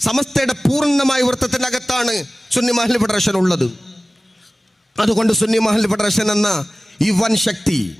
സമസ്തയുടെ പൂർണമായ വൃത്തത്തിന്റെ അകത്താണ് സുന്നി മഹൽ ഫെഡറേഷൻ ഉള്ളത്. അതുകൊണ്ട് സുന്നി മഹൽ ഫെഡറേഷൻ എന്ന ഈ വൻ ശക്തി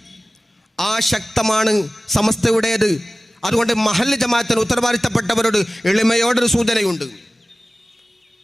ആ ശക്തമാണ് സമസ്തയുടേത്. അതുകൊണ്ട് മഹൽ ജമാഅത്തിന് ഉത്തരവാദിത്തപ്പെട്ടവരോട് എളിമയോടൊരു സൂചനയുണ്ട്.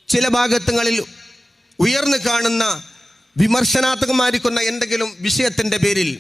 ചില ഭാഗത്തുകളിൽ ഉയർന്നു കാണുന്ന വിമർശനാത്മകമായിരിക്കുന്ന എന്തെങ്കിലും വിഷയത്തിന്റെ പേരിൽ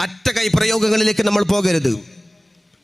അറ്റ കൈ പ്രയോഗങ്ങളിലേക്ക് നമ്മൾ പോകരുത്.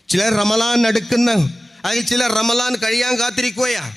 ചിലർ റമലാൻ അടുക്കുന്ന അല്ലെങ്കിൽ ചില റമലാൻ കഴിയാൻ കാത്തിരിക്കുകയാ.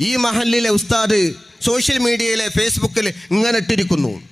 ഈ മഹലിലെ ഉസ്താദ് സോഷ്യൽ മീഡിയയിലെ ഫേസ്ബുക്കിൽ ഇങ്ങനെ ഇട്ടിരിക്കുന്നു.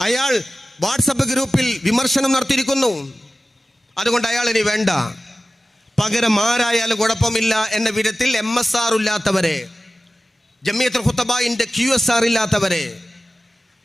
അയാൾ വാട്സപ്പ് ഗ്രൂപ്പിൽ വിമർശനം നടത്തിയിരിക്കുന്നു. അതുകൊണ്ട് അയാൾ ഇനി വേണ്ട. പകരം ആരായാലും കുഴപ്പമില്ല എന്ന വിധത്തിൽ എം എസ് ആർ ഇല്ലാത്തവരെ ജമിയത്തുൽ ഖുത്തബായിന്റെ ക്യു എസ് ആർ ഇല്ലാത്തവരെ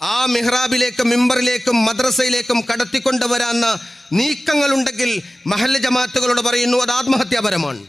ആ മെഹ്റാബിലേക്കും മിമ്പറിലേക്കും മദ്രസയിലേക്കും കടത്തിക്കൊണ്ടുവരാന്ന നീക്കങ്ങളുണ്ടെങ്കിൽ മഹല്ല ജമാഅത്തുകളോട് പറയുന്നു അത് ആത്മഹത്യാപരമാണ്.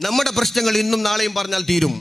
നമ്മുടെ പ്രശ്നങ്ങൾ ഇന്നും നാളെയും പറഞ്ഞാൽ തീരും.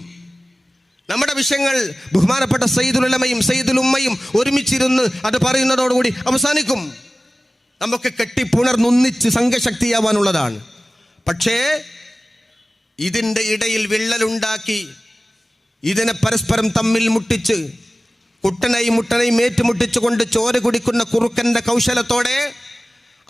നമ്മുടെ വിഷയങ്ങൾ ബഹുമാനപ്പെട്ട സയ്യിദുലമയും സയ്യിദുലുമ്മയും ഒരുമിച്ചിരുന്ന് അത് പറയുന്നതോടുകൂടി അവസാനിക്കും. നമുക്ക് കെട്ടിപ്പുണർന്നൊന്നിച്ച് സംഘശക്തിയാവാനുള്ളതാണ്. പക്ഷേ ഇതിന്റെ ഇടയിൽ വിള്ളലുണ്ടാക്കി ഇതിനെ പരസ്പരം തമ്മിൽ മുട്ടിച്ച് കുട്ടനെയും മുട്ടനെയും ഏറ്റുമുട്ടിച്ചുകൊണ്ട് ചോര കുടിക്കുന്ന കുറുക്കന്റെ കൗശലത്തോടെ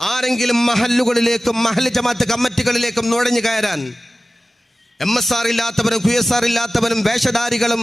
ആരെങ്കിലും മഹല്ലുകളിലേക്കും മഹൽ ജമാത്ത് കമ്മിറ്റികളിലേക്കും നുഴഞ്ഞു കയറാൻ എം എസ് ആർ ഇല്ലാത്തവരും ക്യു എസ് ആർ ഇല്ലാത്തവരും വേഷധാരികളും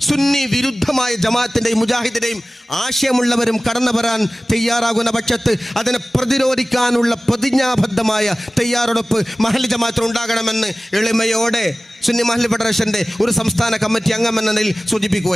സുന്നി വിരുദ്ധമായ ജമാഅത്തിന്റെയും മുജാഹിദിന്റെയും ആശയമുള്ളവരും കടന്നു വരാൻ തയ്യാറാകുന്ന പക്ഷത്ത് അതിനെ പ്രതിരോധിക്കാനുള്ള പ്രതിജ്ഞാബദ്ധമായ തയ്യാറെടുപ്പ് മഹൽ ജമാഅത്തിന് ഉണ്ടാകണമെന്ന് എളിമയോടെ സുന്നി മഹൽ ഫെഡറേഷന്റെ ഒരു സംസ്ഥാന കമ്മിറ്റി അംഗമെന്ന നിലയിൽ സൂചിപ്പിക്കുക